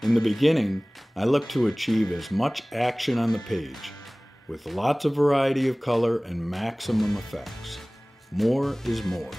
In the beginning, I look to achieve as much action on the page, with lots of variety of color and maximum effects. More is more.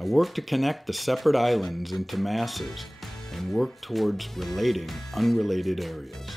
I work to connect the separate islands into masses and work towards relating unrelated areas.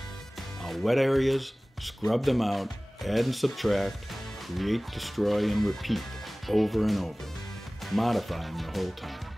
I'll wet areas, scrub them out, add and subtract, create, destroy, and repeat over and over, modifying the whole time.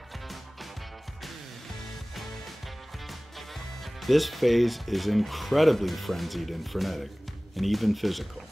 This phase is incredibly frenzied and frenetic, and even physical.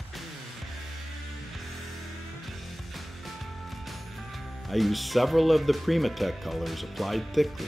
I use several of the PrimaTek colors applied thickly,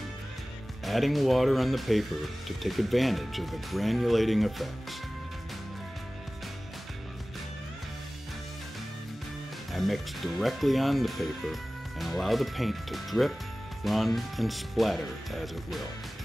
adding water on the paper to take advantage of the granulating effects. I mix directly on the paper and allow the paint to drip, run, and splatter as it will.